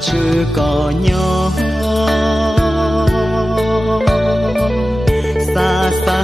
chữ cỏ nhỏ. Xa xa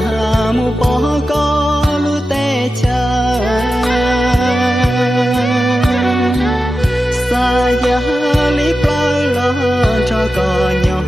mu bỏ có lu tê chờ xa giá lý plơ lo cho cỏ nhỏ.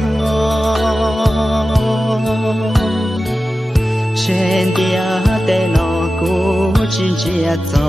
Trên tia tê nó cũ chín chia gió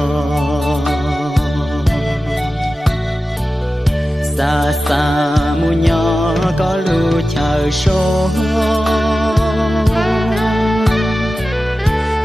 xa xa mu nhỏ có lu chờ số.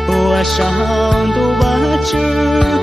Ua sang tu ba chữ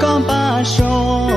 con ba số?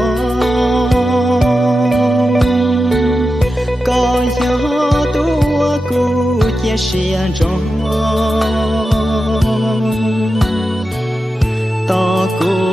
Có gió tu cu chia sẻ trong to cu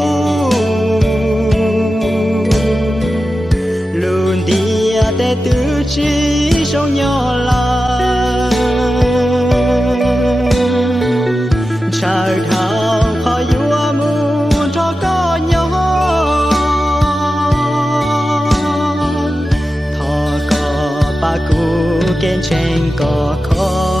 cụ kén có khó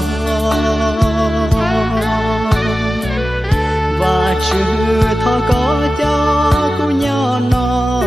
và chữ thọ có cho cô nhỏ nó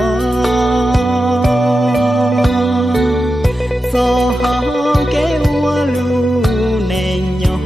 do ho kéo lu nền nhỏ.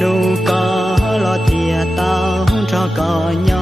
Nụ có lo tia ta cho ka nhỏ.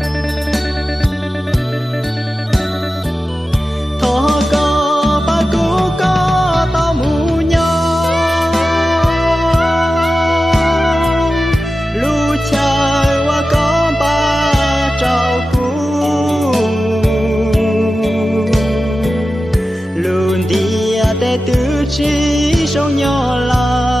Nhỏ là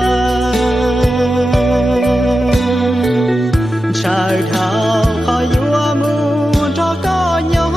trời thao khó vua mu cho có nhỏ.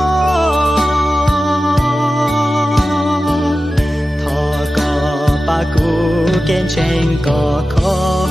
Thọ có ba cụ kén trên có khó.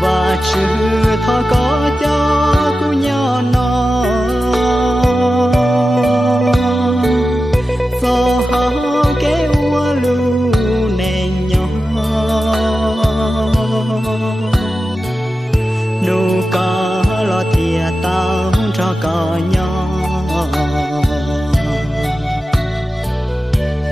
Và chữ thọ có